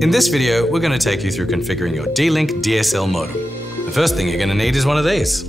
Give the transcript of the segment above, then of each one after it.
In this video, we're going to take you through configuring your D-Link DSL modem. The first thing you're going to need is one of these.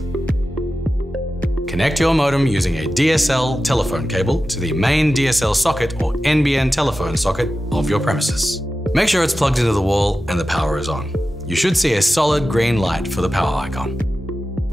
Connect your modem using a DSL telephone cable to the main DSL socket or NBN telephone socket of your premises. Make sure it's plugged into the wall and the power is on. You should see a solid green light for the power icon.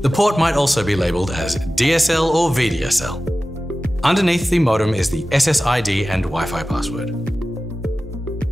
The port might also be labeled as DSL or VDSL. Underneath the modem is the SSID and Wi-Fi password.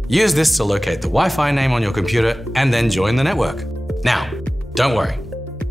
Use this to locate the Wi-Fi name on your computer and then join the network. Now, don't worry.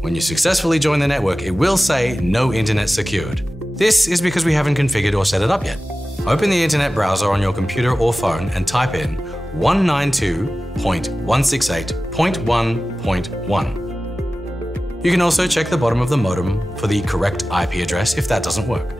When you successfully join the network, it will say no internet secured. This is because we haven't configured or set it up yet. Open the internet browser on your computer or phone and type in 192.168.1.1. You can also check the bottom of the modem for the correct IP address if that doesn't work.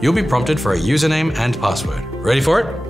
You'll be prompted for a username and password. Ready for it?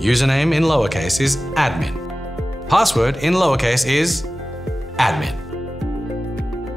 Username in lowercase is admin. Password in lowercase is admin.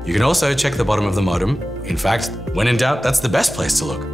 You can also check the bottom of the modem. In fact, when in doubt, that's the best place to look.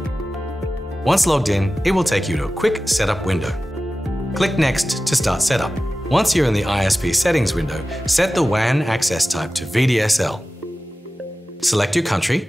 Once logged in, it will take you to a quick setup window. Click Next to start setup. Once you're in the ISP settings window, set the WAN access type to VDSL. Select your country,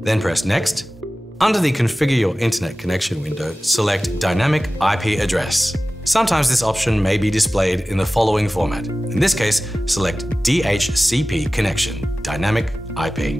then press Next under the Configure your internet connection window, select Dynamic IP Address. Sometimes this option may be displayed in the following format. In this case, select DHCP Connection, Dynamic IP.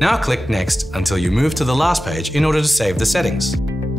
Now click Next until you move to the last page in order to save the settings.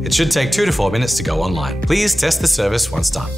It should take 2 to 4 minutes to go online. Please test the service once done.